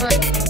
work.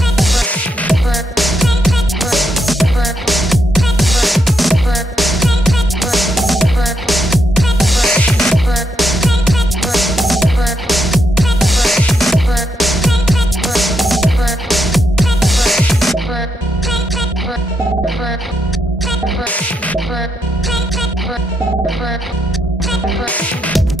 Thank you.